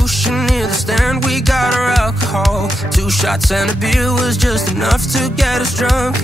ocean near the stand, we got our alcohol. Two shots and a beer was just enough to get us drunk.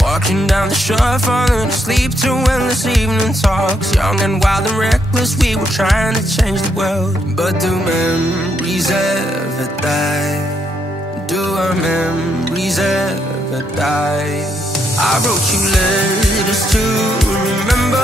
Walking down the shore, falling asleep to endless evening talks. Young and wild and reckless, we were trying to change the world. But do memories ever die? Do our memories ever die? I wrote you letters to remember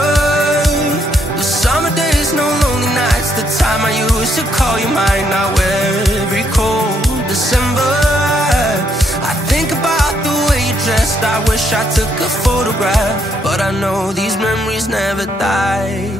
I wish I took a photograph, but I know these memories never die.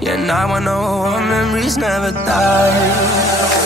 Yeah, now I know our memories never die.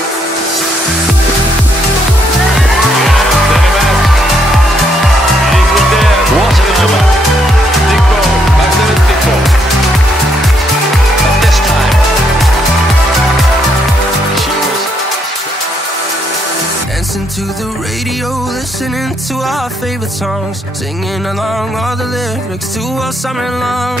To the radio, listening to our favorite songs, singing along all the lyrics to all summer long.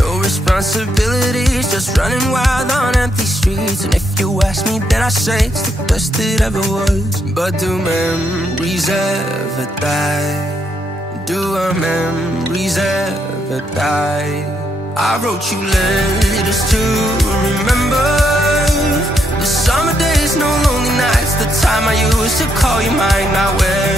No responsibilities, just running wild on empty streets. And if you ask me, then I say it's the best it ever was. But do memories ever die? Do our memories ever die? I wrote you letters to remember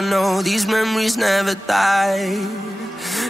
I know these memories never die.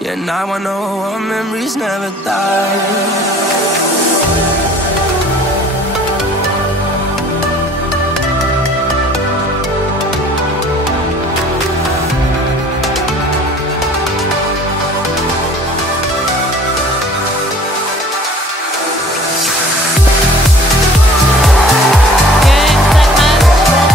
Yeah, now I know our memories never die.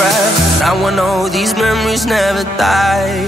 Photograph. Now I know these memories never die.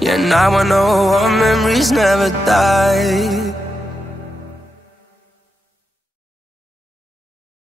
Yeah, now I know our memories never die.